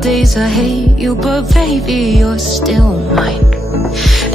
days I hate you, but baby, you're still mine.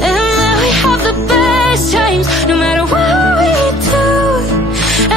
And then we have the best times, no matter what we do.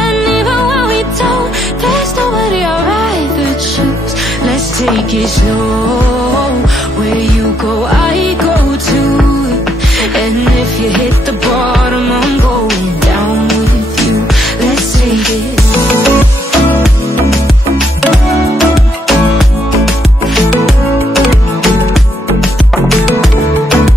And even when we don't, there's nobody I'd rather choose. Let's take it slow. Where you go, I go too. And if you hit the bottom,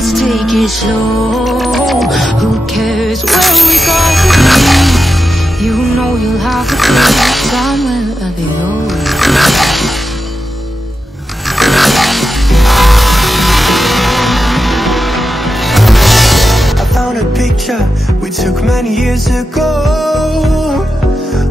Let's take it slow. Who cares where we gotta? You know you'll have wherever you're with me. I found a picture we took many years ago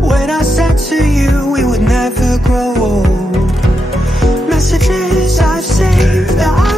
When I said to you we would never grow old Messages I've saved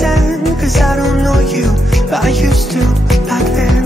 Cause I don't know you, but I used to back then.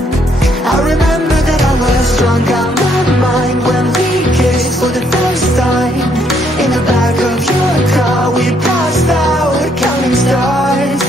I remember that I was drunk out my mind When we kissed for the first time. In the back of your car We passed out counting stars.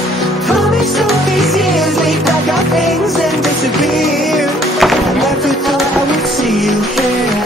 Promise all these years We pack our things and disappear. I never thought I would see you here.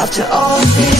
After all these